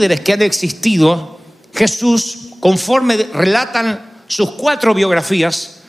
líderes que han existido, Jesús, conforme relatan sus cuatro biografías,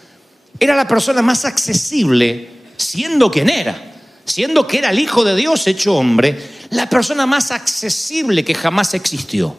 era la persona más accesible, siendo quien era, siendo que era el Hijo de Dios hecho hombre, la persona más accesible que jamás existió.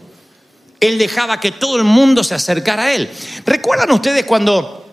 Él dejaba que todo el mundo se acercara a él. ¿Recuerdan ustedes cuando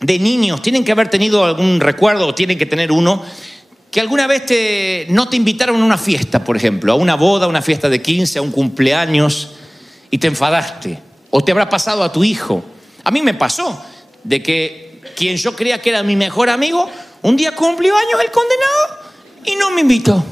de niños tienen que haber tenido algún recuerdo o tienen que tener uno que alguna vez te, no te invitaron a una fiesta, por ejemplo, a una boda, a una fiesta de 15, a un cumpleaños, y te enfadaste? ¿O te habrá pasado a tu hijo? A mí me pasó de que quien yo creía que era mi mejor amigo, un día cumplió años el condenado y no me invitó.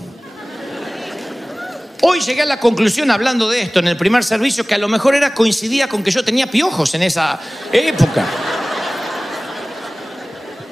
Hoy llegué a la conclusión, hablando de esto en el primer servicio, que a lo mejor era coincidía con que yo tenía piojos en esa época.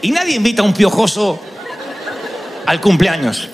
Y nadie invita a un piojoso al cumpleaños.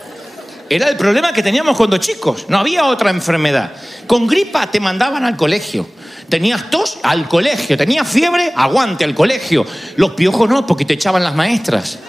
Era el problema que teníamos cuando chicos, no había otra enfermedad. Con gripa te mandaban al colegio. Tenías tos al colegio, tenías fiebre, aguante al colegio. Los piojos no, porque te echaban las maestras.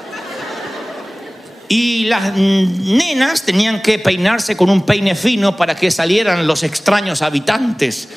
Y las nenas tenían que peinarse con un peine fino para que salieran los extraños habitantes.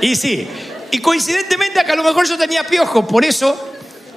Y sí, y coincidentemente acá a lo mejor yo tenía piojo, por eso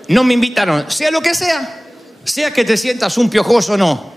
no me invitaron, sea lo que sea, sea que te sientas un piojoso o no.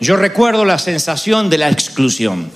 Yo recuerdo la sensación de la exclusión.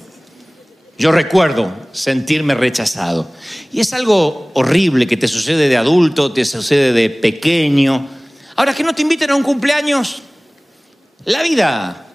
Yo recuerdo sentirme rechazado. Y es algo horrible que te sucede de adulto, te sucede de pequeño. Ahora que no te inviten a un cumpleaños, la vida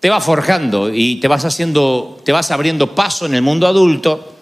te va forjando y te vas haciendo, te vas abriendo paso en el mundo adulto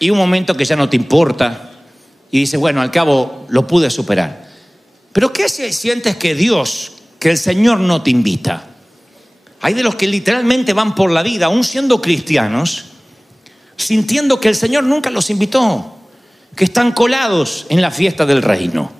y un momento que ya no te importa y dices, bueno, al cabo lo pude superar. Pero ¿qué si sientes que Dios, que el Señor no te invita? Hay de los que literalmente van por la vida, aún siendo cristianos, sintiendo que el Señor nunca los invitó, que están colados en la fiesta del reino,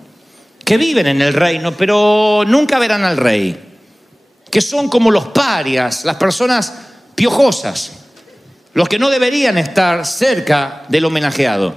que viven en el reino, pero nunca verán al rey, que son como los parias, las personas piojosas, los que no deberían estar cerca del homenajeado.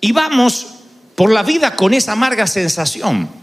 Y vamos por la vida con esa amarga sensación.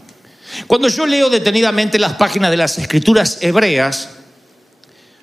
Cuando yo leo detenidamente las páginas de las escrituras hebreas,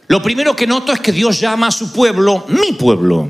lo primero que noto es que Dios llama a su pueblo mi pueblo.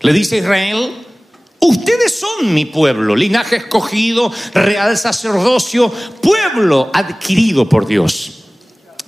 Le dice a Israel, ustedes son mi pueblo, linaje escogido, real sacerdocio, pueblo adquirido por Dios.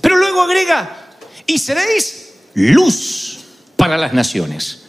Pero luego agrega, y seréis luz para las naciones.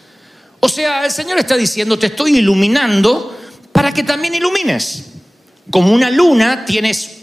O sea, el Señor está diciendo, te estoy iluminando para que también ilumines. Como una luna tienes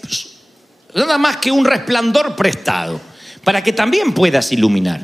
nada más que un resplandor prestado, para que también puedas iluminar.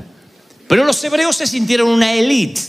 Pero los hebreos se sintieron una élite,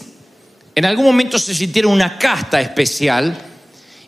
en algún momento se sintieron una casta especial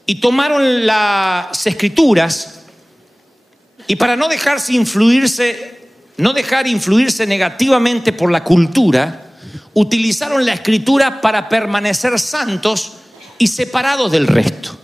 y tomaron las escrituras y para no dejarse influirse, no dejar influirse negativamente por la cultura, utilizaron la escritura para permanecer santos y separados del resto.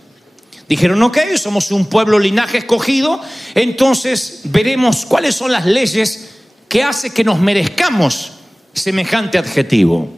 Dijeron, ok, somos un pueblo linaje escogido, entonces veremos cuáles son las leyes que hace que nos merezcamos semejante adjetivo.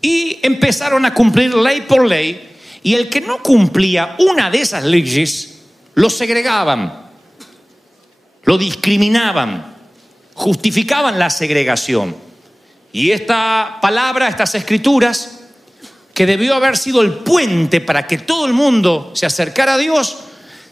Y empezaron a cumplir ley por ley, y el que no cumplía una de esas leyes, lo segregaban, lo discriminaban, justificaban la segregación. Y esta palabra, estas escrituras, que debió haber sido el puente para que todo el mundo se acercara a Dios,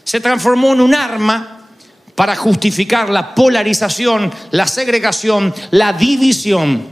se transformó en un arma para justificar la polarización, la segregación, la división.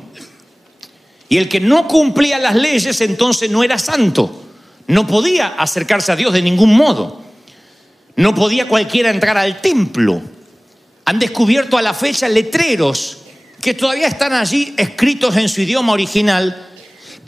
Y el que no cumplía las leyes entonces no era santo, no podía acercarse a Dios de ningún modo, no podía cualquiera entrar al templo. Han descubierto a la fecha letreros que todavía están allí escritos en su idioma original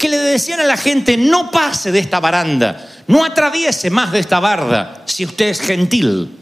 que le decían a la gente, no pase de esta baranda, no atraviese más de esta barda si usted es gentil.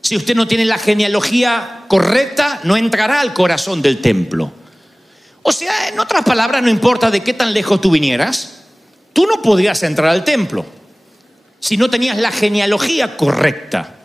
Si usted no tiene la genealogía correcta, no entrará al corazón del templo. O sea, en otras palabras, no importa de qué tan lejos tú vinieras, tú no podrías entrar al templo si no tenías la genealogía correcta.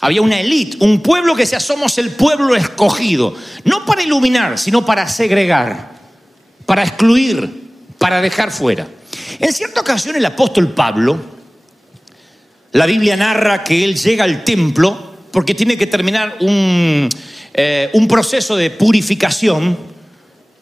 Había una élite, un pueblo que decía, somos el pueblo escogido, no para iluminar, sino para segregar, para excluir, para dejar fuera. En cierta ocasión el apóstol Pablo, la Biblia narra que él llega al templo porque tiene que terminar un, eh, un proceso de purificación,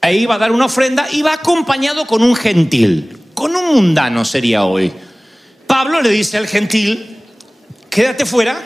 e iba a dar una ofrenda, y va acompañado con un gentil, con un mundano sería hoy. Pablo le dice al gentil, quédate fuera,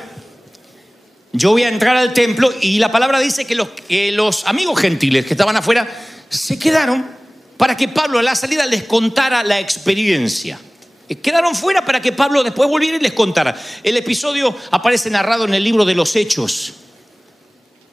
yo voy a entrar al templo, y la palabra dice que los, que los amigos gentiles que estaban afuera se quedaron para que Pablo a la salida les contara la experiencia. Quedaron fuera para que Pablo después volviera y les contara. El episodio aparece narrado en el libro de los Hechos.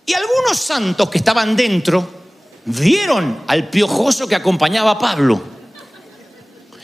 Y algunos santos que estaban dentro vieron al piojoso que acompañaba a Pablo.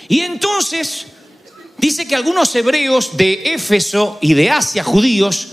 Y entonces dice que algunos hebreos de Éfeso y de Asia, judíos,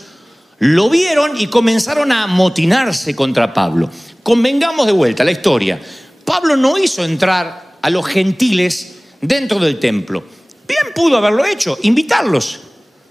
lo vieron y comenzaron a amotinarse contra Pablo. Convengamos de vuelta la historia. Pablo no hizo entrar a los gentiles dentro del templo. Bien pudo haberlo hecho, invitarlos,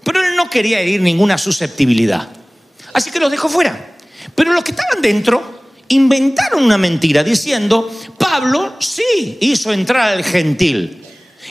pero él no quería herir ninguna susceptibilidad. Así que los dejó fuera. Pero los que estaban dentro inventaron una mentira diciendo, Pablo sí hizo entrar al gentil.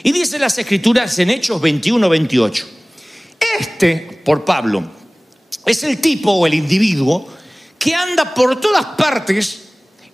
Y dice las escrituras en Hechos 21, 28. Este, por Pablo, es el tipo o el individuo que anda por todas partes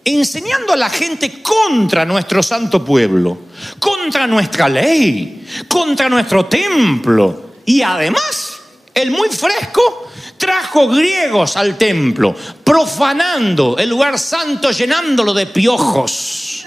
enseñando a la gente contra nuestro santo pueblo, contra nuestra ley, contra nuestro templo. Y además, el muy fresco trajo griegos al templo, profanando el lugar santo, llenándolo de piojos.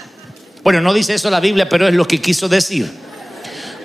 Bueno, no dice eso la Biblia, pero es lo que quiso decir.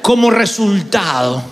Como resultado,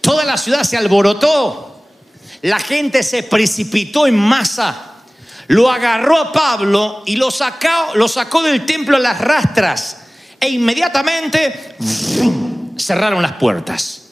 toda la ciudad se alborotó, la gente se precipitó en masa lo agarró a Pablo y lo sacó, lo sacó del templo a las rastras e inmediatamente cerraron las puertas.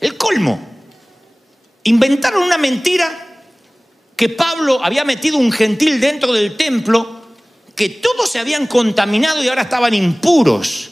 El colmo. Inventaron una mentira que Pablo había metido un gentil dentro del templo, que todos se habían contaminado y ahora estaban impuros.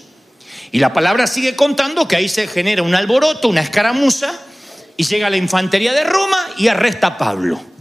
Y la palabra sigue contando que ahí se genera un alboroto, una escaramuza, y llega la infantería de Roma y arresta a Pablo.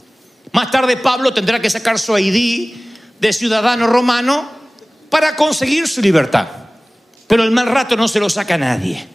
Más tarde Pablo tendrá que sacar su ID de ciudadano romano para conseguir su libertad. Pero el mal rato no se lo saca nadie.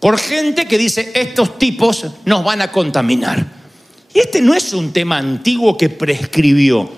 Por gente que dice, estos tipos nos van a contaminar. Y este no es un tema antiguo que prescribió.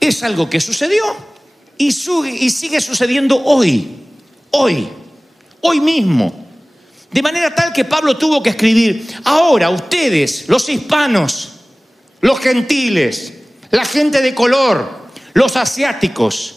Es algo que sucedió y, y sigue sucediendo hoy. Hoy. Hoy mismo. De manera tal que Pablo tuvo que escribir, ahora ustedes, los hispanos, los gentiles, la gente de color, los asiáticos,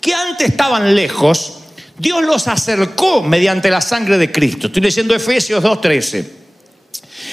que antes estaban lejos, Dios los acercó mediante la sangre de Cristo. Estoy leyendo Efesios 2.13.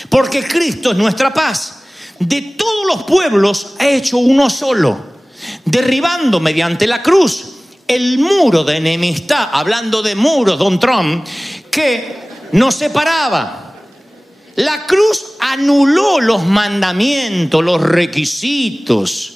Porque Cristo es nuestra paz. De todos los pueblos ha hecho uno solo, derribando mediante la cruz el muro de enemistad, hablando de muros, don Trump, que nos separaba la cruz anuló los mandamientos, los requisitos,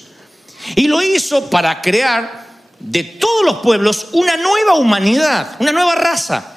y lo hizo para crear de todos los pueblos una nueva humanidad, una nueva raza,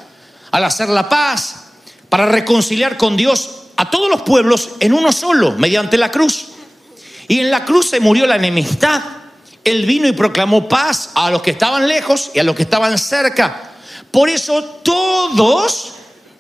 al hacer la paz, para reconciliar con Dios a todos los pueblos en uno solo, mediante la cruz. Y en la cruz se murió la enemistad. Él vino y proclamó paz a los que estaban lejos y a los que estaban cerca. Por eso todos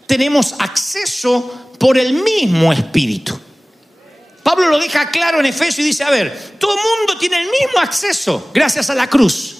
tenemos acceso por el mismo espíritu. Pablo lo deja claro en Efesios y dice, a ver, todo el mundo tiene el mismo acceso gracias a la cruz.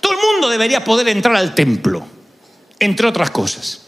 Todo el mundo debería poder entrar al templo. entre otras cosas.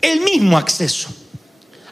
El mismo acceso.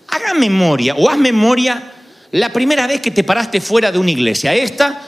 Haga memoria o haz memoria la primera vez que te paraste fuera de una iglesia, esta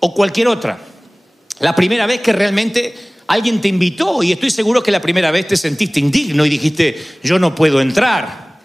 o cualquier otra. La primera vez que realmente alguien te invitó y estoy seguro que la primera vez te sentiste indigno y dijiste, yo no puedo entrar.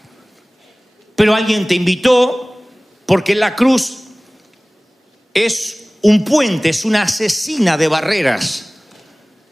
Pero alguien te invitó porque la cruz es un puente, es una asesina de barreras.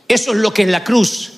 Eso es lo que es la cruz.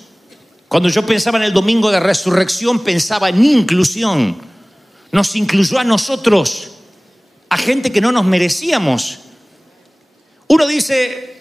Cuando yo pensaba en el domingo de resurrección, pensaba en inclusión. Nos incluyó a nosotros, a gente que no nos merecíamos. Uno dice,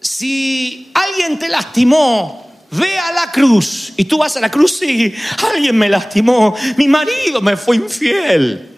si alguien te lastimó, ve a la cruz. Y tú vas a la cruz, sí, alguien me lastimó, mi marido me fue infiel.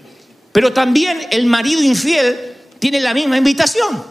Pero también el marido infiel tiene la misma invitación.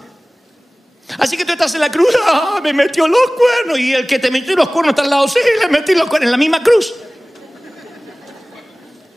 Así que tú estás en la cruz, ah, me metió los cuernos, y el que te metió los cuernos está al lado, sí, le metí los cuernos en la misma cruz.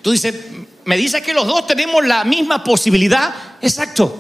Tú dices, me dices que los dos tenemos la misma posibilidad. Exacto,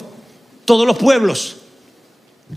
todos los pueblos.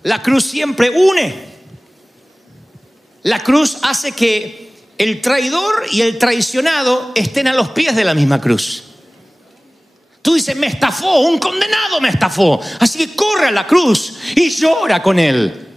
La cruz siempre une. La cruz hace que el traidor y el traicionado estén a los pies de la misma cruz. Tú dices, me estafó, un condenado me estafó. Así que corre a la cruz y llora con él.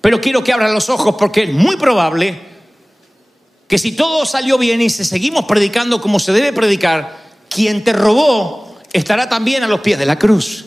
Pero quiero que abran los ojos porque es muy probable que si todo salió bien y si seguimos predicando como se debe predicar, quien te robó estará también a los pies de la cruz.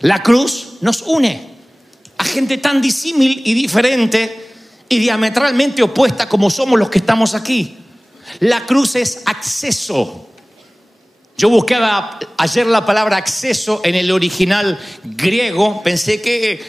La cruz nos une a gente tan disímil y diferente y diametralmente opuesta como somos los que estamos aquí. La cruz es acceso yo buscaba ayer la palabra acceso en el original griego, pensé que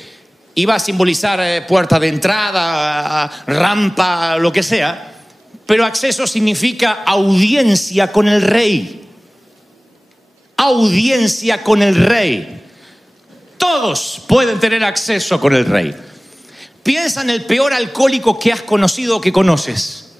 iba a simbolizar eh, puerta de entrada, rampa, lo que sea, pero acceso significa audiencia con el rey. Audiencia con el rey. Todos pueden tener acceso con el rey. Piensa en el peor alcohólico que has conocido o que conoces.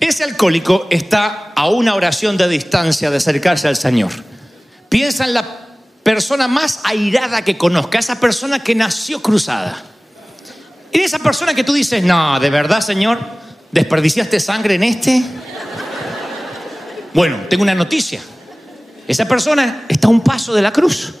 Ese alcohólico está a una oración de distancia de acercarse al Señor. Piensa en la persona más airada que conozca, esa persona que nació cruzada. Y esa persona que tú dices, no, de verdad, Señor, desperdiciaste sangre en este. Bueno, tengo una noticia. Esa persona está a un paso de la cruz,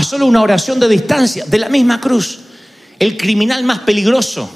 a solo una oración de distancia, de la misma cruz. El criminal más peligroso,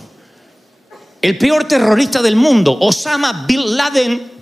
el peor terrorista del mundo, Osama Bin Laden,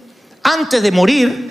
antes de morir,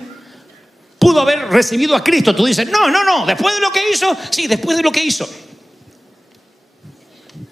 pudo haber recibido a Cristo. Tú dices, no, no, no, después de lo que hizo, sí, después de lo que hizo.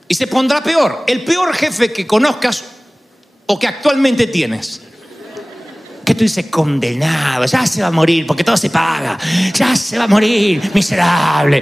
Y se pondrá peor, el peor jefe que conozcas o que actualmente tienes. Que tú dices, condenado, ya se va a morir, porque todo se paga, ya se va a morir, miserable.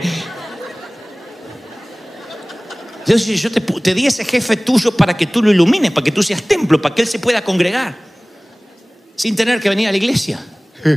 Entonces yo te, di ese jefe tuyo para que tú lo ilumines, para que tú seas templo, para que él se pueda congregar, sin tener que venir a la iglesia.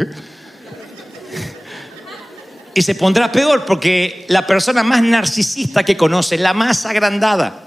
Y se pondrá peor porque la persona más narcisista que conoce, la más agrandada,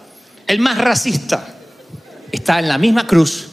el más racista, está en la misma cruz,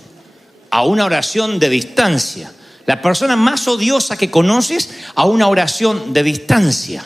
a una oración de distancia. La persona más odiosa que conoces, a una oración de distancia.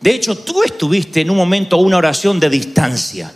De hecho, tú estuviste en un momento una oración de distancia.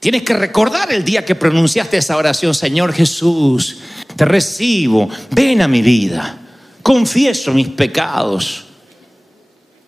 Tienes que recordar el día que pronunciaste esa oración, Señor Jesús, te recibo, ven a mi vida, confieso mis pecados.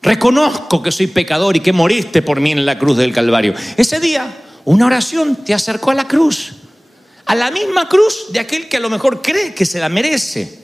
Reconozco que soy pecador y que moriste por mí en la cruz del Calvario. Ese día, una oración te acercó a la cruz, a la misma cruz de aquel que a lo mejor cree que se la merece.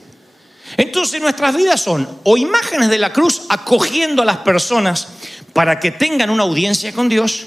Entonces nuestras vidas son o imágenes de la cruz acogiendo a las personas para que tengan una audiencia con Dios.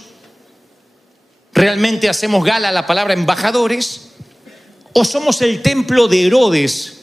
Realmente hacemos gala a la palabra embajadores o somos el templo de Herodes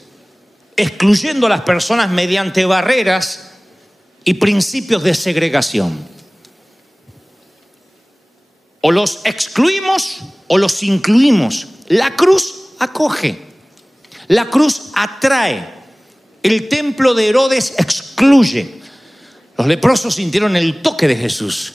excluyendo a las personas mediante barreras y principios de segregación. O los excluimos o los incluimos. La cruz acoge, la cruz atrae. El templo de Herodes excluye. Los leprosos sintieron el toque de Jesús.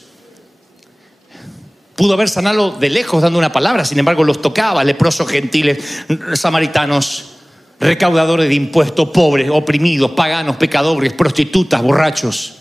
Pudo haber sanado de lejos dando una palabra, sin embargo los tocaba, leprosos gentiles, samaritanos, recaudadores de impuestos, pobres, oprimidos, paganos, pecadores, prostitutas, borrachos,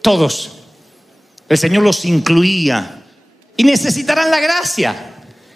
todos. El Señor los incluía y necesitarán la gracia.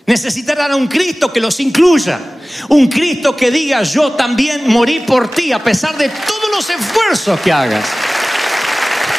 Necesitarán a un Cristo que los incluya. Un Cristo que diga, yo también morí por ti a pesar de todos los esfuerzos que hagas.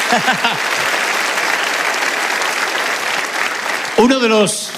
Uno de los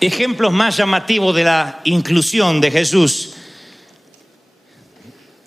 ejemplos más llamativos de la inclusión de Jesús,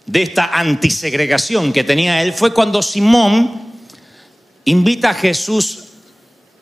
de esta antisegregación que tenía él, fue cuando Simón invita a Jesús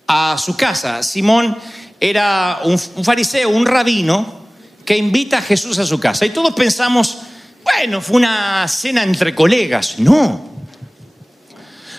a su casa. Simón era un, fariseo, un rabino, que invita a Jesús a su casa. Y todos pensamos, bueno, fue una cena entre colegas. No.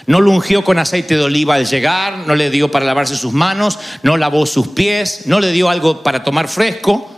No lo ungió con aceite de oliva al llegar, no le dio para lavarse sus manos, no lavó sus pies, no le dio algo para tomar fresco.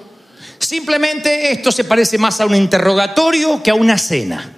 Simplemente esto se parece más a un interrogatorio que a una cena.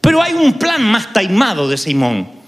Pero hay un plan más taimado de Simón.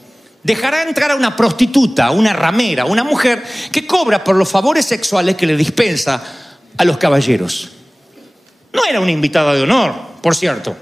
Dejará entrar a una prostituta, una ramera, una mujer que cobra por los favores sexuales que le dispensa a los caballeros. No era una invitada de honor, por cierto.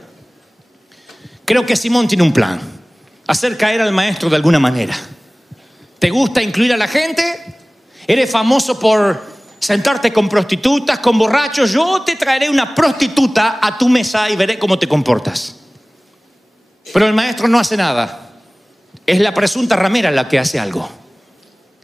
Creo que Simón tiene un plan. Hacer caer al maestro de alguna manera. ¿Te gusta incluir a la gente? ¿Eres famoso por sentarte con prostitutas, con borrachos? Yo te traeré una prostituta a tu mesa y veré cómo te comportas. Pero el maestro no hace nada. Es la presunta ramera la que hace algo.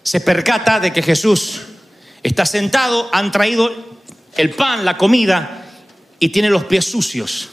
Se percata de que Jesús está sentado, han traído el pan, la comida, y tiene los pies sucios.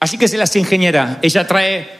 Así que se las ingeniera. Ella trae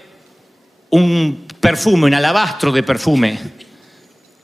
un perfume, un alabastro de perfume.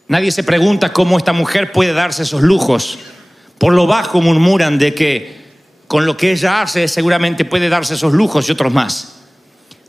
Nadie se pregunta cómo esta mujer puede darse esos lujos. Por lo bajo murmuran de que con lo que ella hace seguramente puede darse esos lujos y otros más.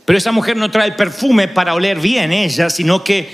Pero esa mujer no trae perfume para oler bien ella, sino que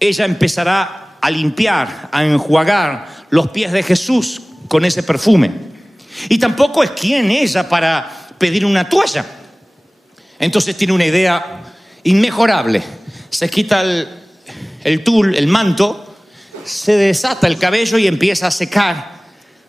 ella empezará a limpiar, a enjuagar los pies de Jesús con ese perfume. Y tampoco es quien ella para pedir una toalla. Entonces tiene una idea inmejorable. Se quita el, el tul, el manto, se desata el cabello y empieza a secar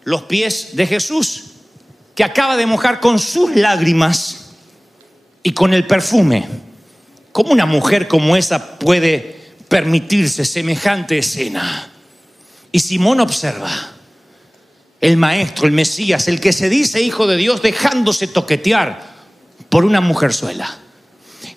los pies de Jesús, que acaba de mojar con sus lágrimas y con el perfume. ¿Cómo una mujer como esa puede permitirse semejante escena? Y Simón observa, el maestro, el Mesías, el que se dice hijo de Dios, dejándose toquetear por una mujerzuela.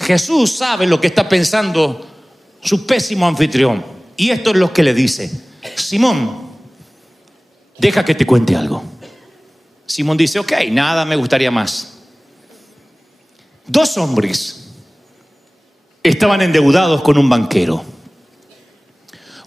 Jesús sabe lo que está pensando su pésimo anfitrión. Y esto es lo que le dice. Simón, deja que te cuente algo. Simón dice, ok, nada me gustaría más. Dos hombres estaban endeudados con un banquero.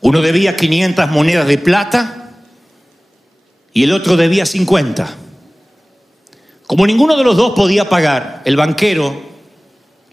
Uno debía 500 monedas de plata y el otro debía 50. Como ninguno de los dos podía pagar, el banquero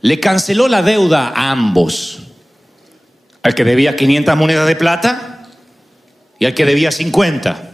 le canceló la deuda a ambos. Al que debía 500 monedas de plata y al que debía 50.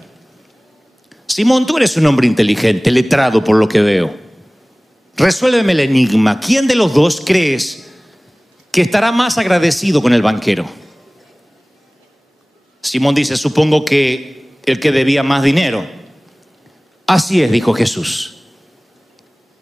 Simón, tú eres un hombre inteligente, letrado por lo que veo. Resuélveme el enigma. ¿Quién de los dos crees que estará más agradecido con el banquero? Simón dice, supongo que el que debía más dinero. Así es, dijo Jesús.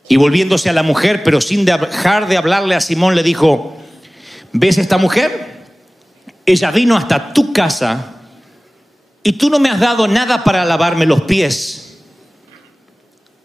Y volviéndose a la mujer, pero sin dejar de hablarle a Simón, le dijo, ¿ves esta mujer? Ella vino hasta tu casa y tú no me has dado nada para lavarme los pies.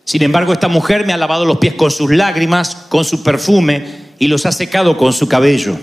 Sin embargo, esta mujer me ha lavado los pies con sus lágrimas, con su perfume y los ha secado con su cabello.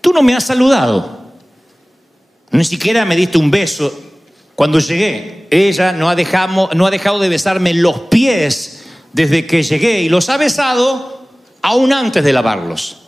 Tú no me has saludado. Ni siquiera me diste un beso cuando llegué. Ella no ha dejado, no ha dejado de besarme los pies desde que llegué y los ha besado aún antes de lavarlos.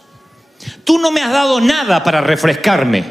Tú no me has dado nada para refrescarme.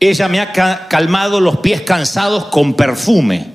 Ella me ha calmado los pies cansados con perfume.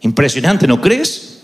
Impresionante, ¿no crees?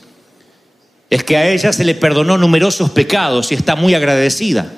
Es que a ella se le perdonó numerosos pecados y está muy agradecida.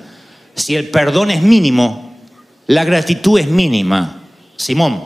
Si el perdón es mínimo, la gratitud es mínima. Simón,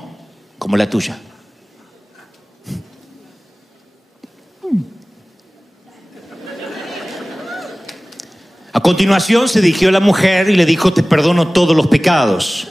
como la tuya. A continuación se dirigió a la mujer y le dijo, te perdono todos los pecados.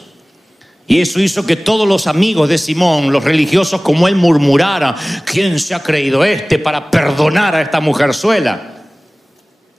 Y eso hizo que todos los amigos de Simón, los religiosos como él, murmuraran, ¿quién se ha creído este para perdonar a esta mujerzuela?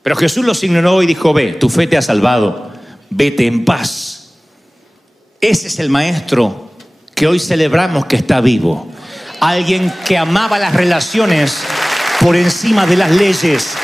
Pero Jesús los ignoró y dijo, ve, tu fe te ha salvado, vete en paz. Ese es el maestro que hoy celebramos que está vivo. Alguien que amaba las relaciones por encima de las leyes.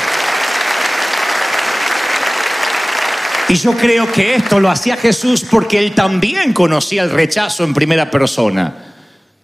Y yo creo que esto lo hacía Jesús porque él también conocía el rechazo en primera persona.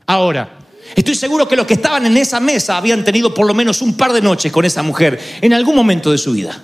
Ahora, estoy seguro que los que estaban en esa mesa habían tenido por lo menos un par de noches con esa mujer en algún momento de su vida.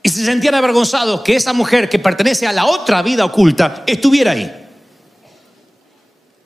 Y se sentían avergonzados que esa mujer que pertenece a la otra vida oculta estuviera ahí.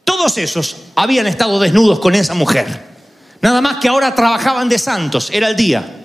Todos esos habían estado desnudos con esa mujer. Nada más que ahora trabajaban de santos, era el día.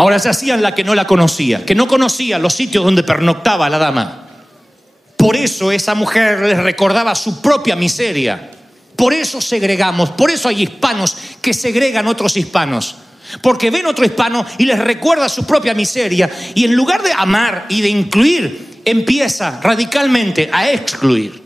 Ahora se hacían la que no la conocía, que no conocía los sitios donde pernoctaba la dama. Por eso esa mujer les recordaba su propia miseria. Por eso segregamos, por eso hay hispanos que segregan otros hispanos. Porque ven otro hispano y les recuerda su propia miseria. Y en lugar de amar y de incluir, empieza radicalmente a excluir.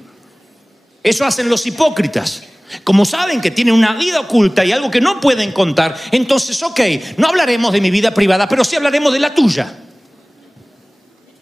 Eso hacen los hipócritas. Como saben que tienen una vida oculta y algo que no pueden contar, entonces, ok, no hablaremos de mi vida privada, pero sí hablaremos de la tuya.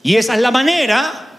Y esa es la manera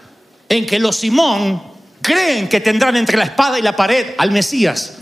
en que los Simón creen que tendrán entre la espada y la pared al Mesías.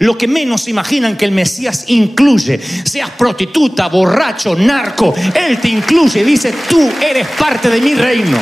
Lo que menos imaginan que el Mesías incluye, seas prostituta, borracho, narco, Él te incluye, dice, tú eres parte de mi reino.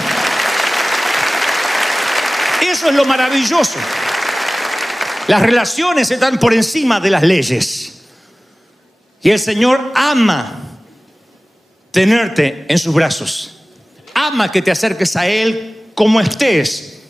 Eso es lo maravilloso. Las relaciones están por encima de las leyes. Y el Señor ama tenerte en sus brazos. Ama que te acerques a Él como estés.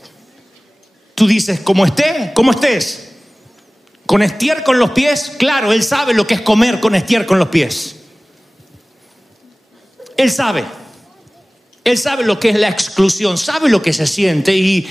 Tú dices, como esté, como estés. Con estier con los pies, claro, Él sabe lo que es comer con estier con los pies. Él sabe. Él sabe lo que es la exclusión, sabe lo que se siente y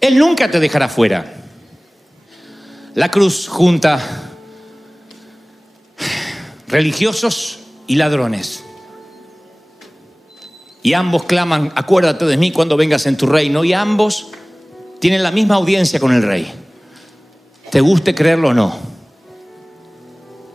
Él nunca te dejará fuera. La cruz junta religiosos y ladrones. Y ambos claman, acuérdate de mí cuando vengas en tu reino. Y ambos tienen la misma audiencia con el rey. Te guste creerlo o no.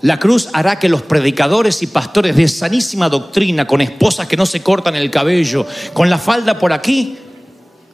La cruz hará que los predicadores y pastores de sanísima doctrina, con esposas que no se cortan el cabello, con la falda por aquí,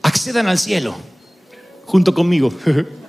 accedan al cielo, junto conmigo.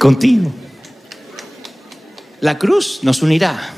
contigo. La cruz nos unirá.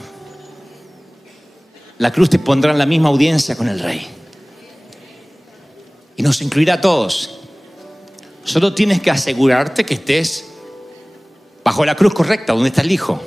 La cruz te pondrá en la misma audiencia con el rey. Y nos incluirá a todos. Solo tienes que asegurarte que estés bajo la cruz correcta, donde está el Hijo.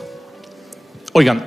Oigan,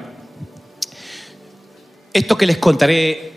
esto que les contaré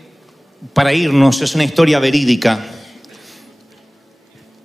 para irnos es una historia verídica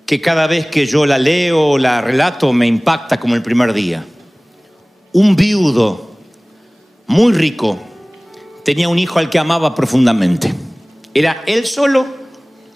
que cada vez que yo la leo o la relato me impacta como el primer día. Un viudo muy rico tenía un hijo al que amaba profundamente. Era él solo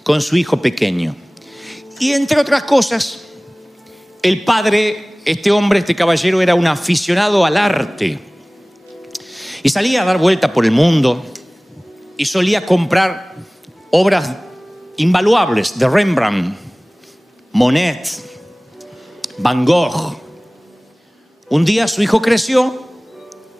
con su hijo pequeño. Y entre otras cosas, el padre, este hombre, este caballero, era un aficionado al arte. Y salía a dar vuelta por el mundo y solía comprar obras invaluables de Rembrandt, Monet, Van Gogh. Un día su hijo creció,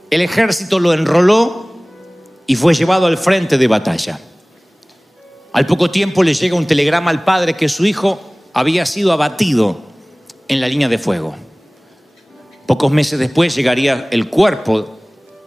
el ejército lo enroló y fue llevado al frente de batalla. Al poco tiempo le llega un telegrama al padre que su hijo había sido abatido en la línea de fuego. Pocos meses después llegaría el cuerpo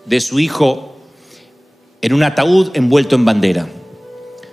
de su hijo en un ataúd envuelto en bandera.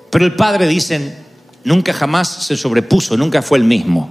Pero el padre, dicen, nunca jamás se sobrepuso, nunca fue el mismo.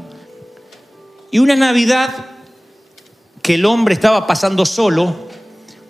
Y una Navidad que el hombre estaba pasando solo,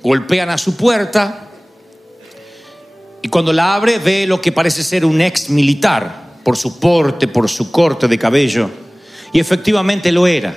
golpean a su puerta y cuando la abre ve lo que parece ser un ex militar, por su porte, por su corte de cabello, y efectivamente lo era.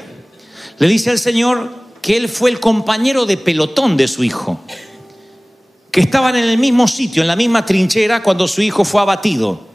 Le dice al Señor que él fue el compañero de pelotón de su hijo, que estaban en el mismo sitio, en la misma trinchera cuando su hijo fue abatido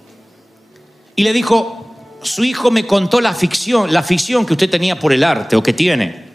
y le dijo, su hijo me contó la ficción, la ficción que usted tenía por el arte o que tiene.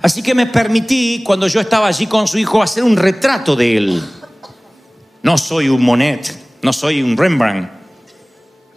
Así que me permití, cuando yo estaba allí con su hijo, hacer un retrato de él. No soy un Monet, no soy un Rembrandt,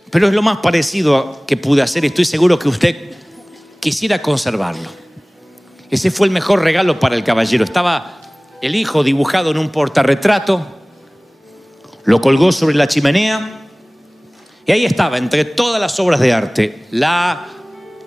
pero es lo más parecido que pude hacer. Estoy seguro que usted quisiera conservarlo. Ese fue el mejor regalo para el caballero. Estaba el hijo dibujado en un portarretrato, lo colgó sobre la chimenea y ahí estaba, entre todas las obras de arte, la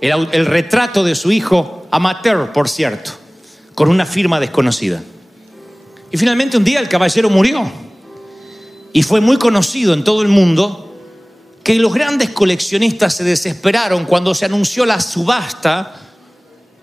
el, el retrato de su hijo, amateur, por cierto, con una firma desconocida. Y finalmente un día el caballero murió. Y fue muy conocido en todo el mundo que los grandes coleccionistas se desesperaron cuando se anunció la subasta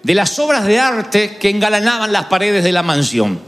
de las obras de arte que engalanaban las paredes de la mansión.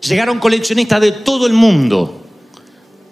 Llegaron coleccionistas de todo el mundo.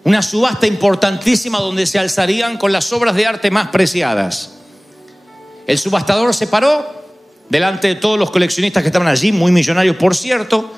Una subasta importantísima donde se alzarían con las obras de arte más preciadas. El subastador se paró delante de todos los coleccionistas que estaban allí, muy millonarios por cierto,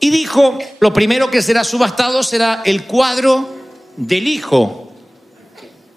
y dijo, lo primero que será subastado será el cuadro del hijo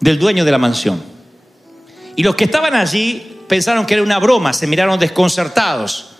del dueño de la mansión. Y los que estaban allí pensaron que era una broma, se miraron desconcertados.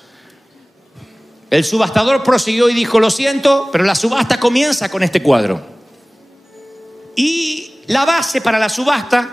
El subastador prosiguió y dijo, lo siento, pero la subasta comienza con este cuadro. Y la base para la subasta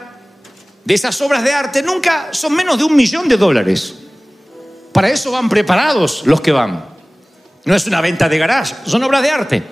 de esas obras de arte nunca son menos de un millón de dólares. Para eso van preparados los que van. No es una venta de garage, son obras de arte.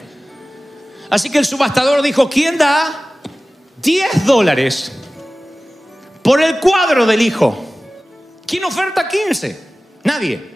Así que el subastador dijo, ¿quién da 10 dólares por el cuadro del hijo? ¿Quién oferta 15? Nadie.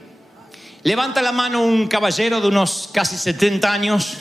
Levanta la mano un caballero de unos casi 70 años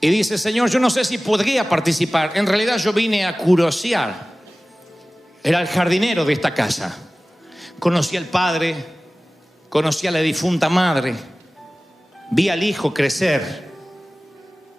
y dice, Señor, yo no sé si podría participar. En realidad yo vine a curiosear. Era el jardinero de esta casa. Conocí al padre, conocí a la difunta madre, vi al hijo crecer.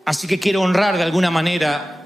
Así que quiero honrar de alguna manera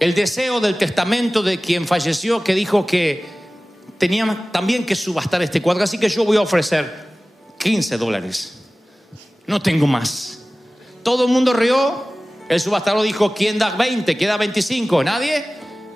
el deseo del testamento de quien falleció que dijo que tenía también que subastar este cuadro. Así que yo voy a ofrecer 15 dólares. No tengo más. Todo el mundo rió. El subastador dijo, ¿quién da 20? ¿Quién da 25? ¿Nadie?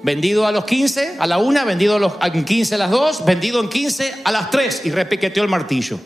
Vendido a los 15, a la una, vendido a los, en 15 a las 2, vendido en 15 a las 3 y repiqueteó el martillo.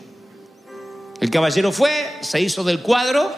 El caballero fue, se hizo del cuadro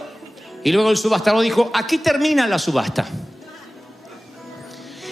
y luego el subastador dijo, aquí termina la subasta.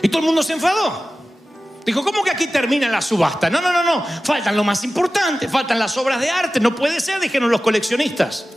Y todo el mundo se enfadó. Dijo, ¿cómo que aquí termina la subasta? No, no, no, no. Faltan lo más importante, faltan las obras de arte. No puede ser, dijeron los coleccionistas.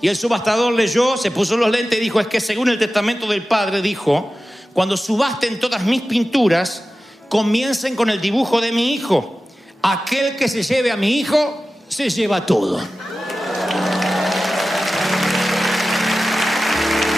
Y el subastador leyó, se puso los lentes y dijo, es que según el testamento del padre dijo, cuando subasten todas mis pinturas, comiencen con el dibujo de mi hijo. Aquel que se lleve a mi hijo, se lleva todo.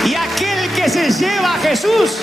Y aquel que se lleva a Jesús,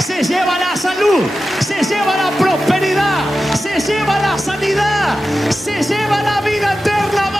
se lleva la salud, se lleva la prosperidad, se lleva la sanidad, se lleva la vida eterna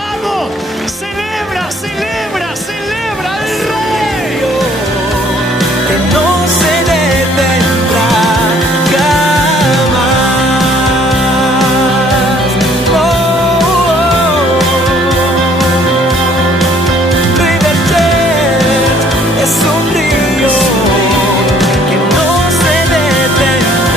celebra, celebra al Rey. Que no